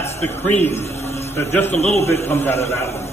That's the cream. So just a little bit comes out of that one.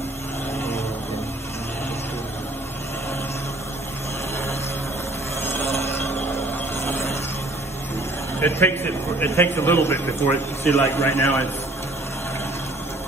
It takes it. It takes a little bit before it. See, like right now, it's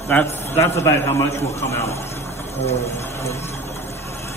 that's that's about how much will come out.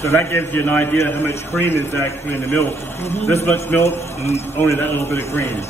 So that gives you an idea how much cream is actually in the milk. Mm-hmm. This much milk and only that little bit of cream.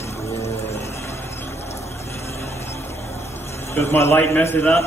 Does my light mess it up?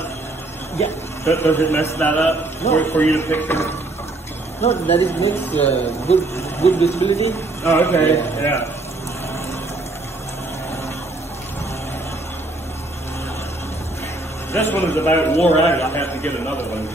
Yeah. Does does it mess that up No. for, for you to picture? No, that is makes uh, good good visibility. Oh, okay. Yeah. Yeah. This one is about wore out. I have to get another one.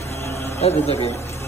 That is okay.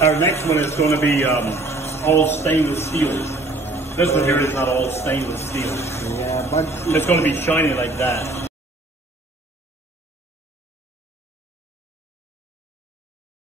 Our next one is going to be um, all stainless steel. This one here is not all stainless steel. Yeah, but It's going to be shiny like that.